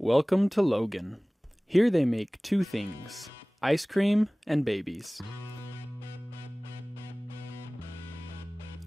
Welcome to Logan. Here they make two things ice cream and babies.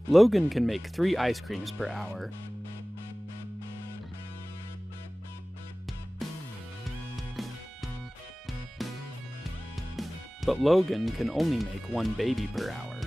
Logan can make three ice creams per hour. But Logan can only make one baby per hour.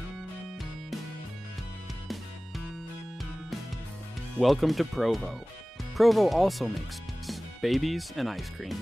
Welcome to Provo. Provo also makes babies and ice cream.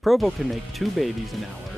Provo can make two babies an hour.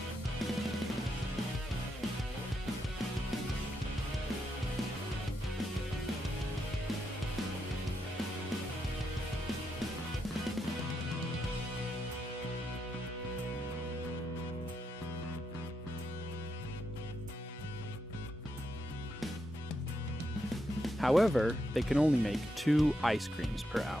However, they can only make two ice creams per hour.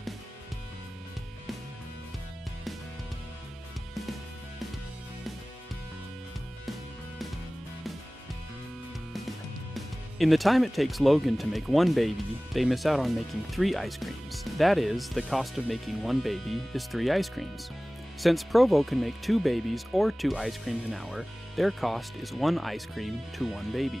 In the time it takes Logan to make one baby, they miss out on making three ice creams. That is, the cost of making one baby is three ice creams. Since Provo can make two babies or two ice creams an hour, their cost is one ice cream to one baby.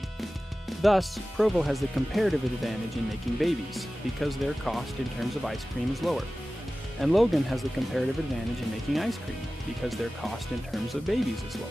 Thus, Provo has the comparative advantage in making babies, because their cost in terms of ice cream is lower. And Logan has the comparative advantage in making ice cream, because their cost in terms of babies is lower.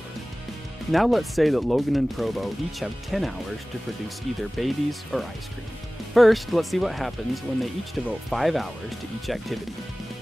Now let's say that Logan and Provo each have 10 hours to produce either babies or ice cream. First, let's see what happens when they each devote 5 hours to each activity.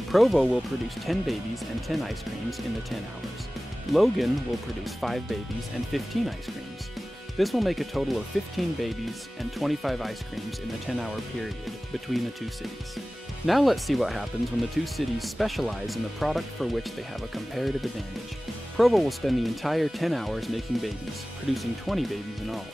Provo will produce 10 babies and 10 ice creams in the 10 hours. Logan will produce 5 babies and 15 ice creams. This will make a total of 15 babies and 25 ice creams in the 10 hour period between the two cities. Now let's see what happens when the two cities specialize in the product for which they have a comparative advantage. Provo will spend the entire 10 hours making babies, producing 20 babies in all.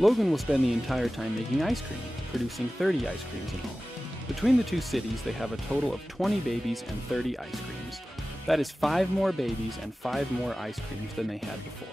Logan will spend the entire time making ice cream, producing 30 ice creams in all. Between the two cities, they have a total of 20 babies and 30 ice creams. That is 5 more babies and 5 more ice creams than they had before.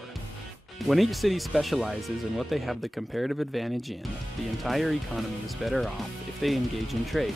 When each city specializes in what they have the comparative advantage in, the entire economy is better off if they engage in trade.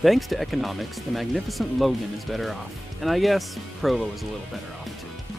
Thanks to economics, the magnificent Logan is better off, and I guess Provo is a little better off too.